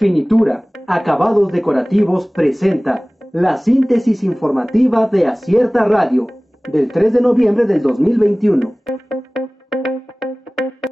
Finitura, acabados decorativos presenta la síntesis informativa de Acierta Radio del 3 de noviembre del 2021.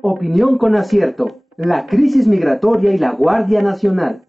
Opinión con acierto, la crisis migratoria y la Guardia Nacional.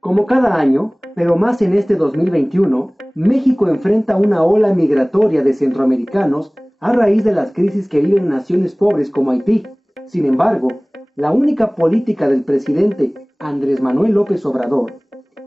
Como cada año, pero más en este 2021, México enfrenta una ola migratoria de centroamericanos a raíz de las crisis que viven naciones pobres como Haití. Sin embargo, la única política del presidente Andrés Manuel López Obrador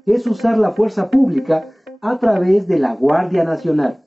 es usar la fuerza pública a través de la Guardia Nacional.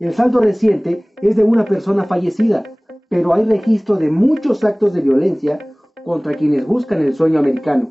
El saldo reciente es de una persona fallecida, pero hay registro de muchos actos de violencia contra quienes buscan el sueño americano.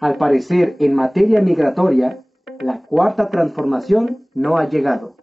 Al parecer, en materia migratoria, la cuarta transformación no ha llegado.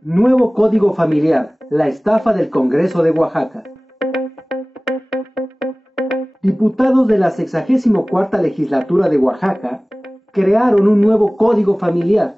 Nuevo Código Familiar, la estafa del Congreso de Oaxaca. Diputados de la 64 legislatura de Oaxaca crearon un nuevo Código Familiar,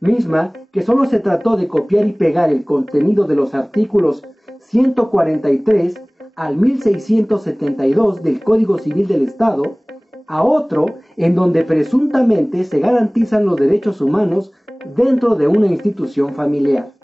misma que solo se trató de copiar y pegar el contenido de los artículos 143 al 1672 del Código Civil del Estado a otro en donde presuntamente se garantizan los derechos humanos dentro de una institución familiar.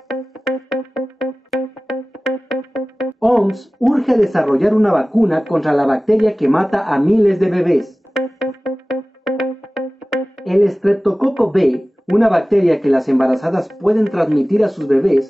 Urge desarrollar una vacuna contra la bacteria que mata a miles de bebés. El estreptococo B, una bacteria que las embarazadas pueden transmitir a sus bebés,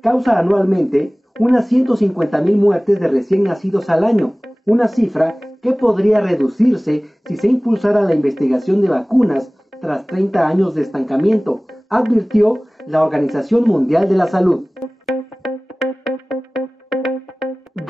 causa anualmente unas 150.000 muertes de recién nacidos al año, una cifra que podría reducirse si se impulsara la investigación de vacunas tras 30 años de estancamiento, advirtió la Organización Mundial de la Salud.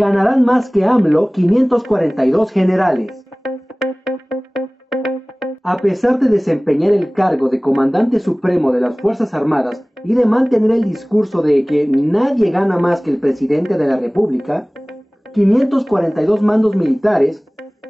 Ganarán más que AMLO 542 generales. A pesar de desempeñar el cargo de comandante supremo de las Fuerzas Armadas y de mantener el discurso de que nadie gana más que el presidente de la República, 542 mandos militares,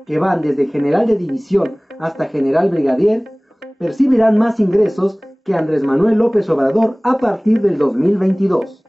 que van desde general de división hasta general brigadier, percibirán más ingresos que Andrés Manuel López Obrador a partir del 2022.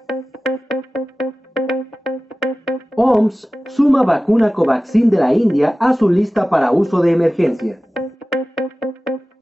OMS suma vacuna Covaxin de la India a su lista para uso de emergencia.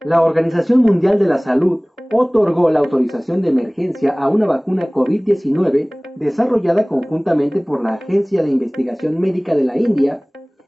La Organización Mundial de la Salud otorgó la autorización de emergencia a una vacuna COVID-19 desarrollada conjuntamente por la Agencia de Investigación Médica de la India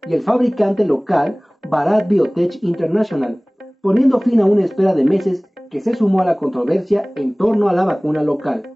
y el fabricante local Bharat Biotech International, poniendo fin a una espera de meses que se sumó a la controversia en torno a la vacuna local.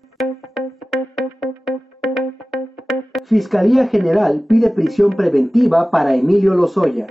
Fiscalía General pide prisión preventiva para Emilio Lozoya.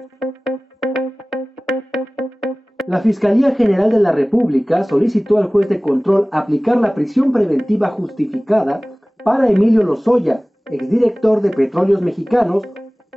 La Fiscalía General de la República solicitó al juez de control aplicar la prisión preventiva justificada para Emilio Lozoya, exdirector de Petróleos Mexicanos,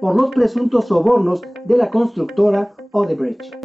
por los presuntos sobornos de la constructora Odebrecht.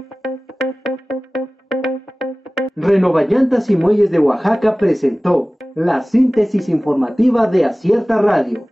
Renovallantas y Muelles de Oaxaca presentó la síntesis informativa de Acierta Radio.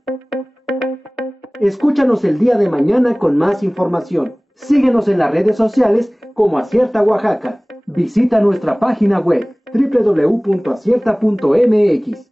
Escúchanos el día de mañana con más información. Síguenos en las redes sociales como Acierta Oaxaca. Visita nuestra página web www.acierta.mx.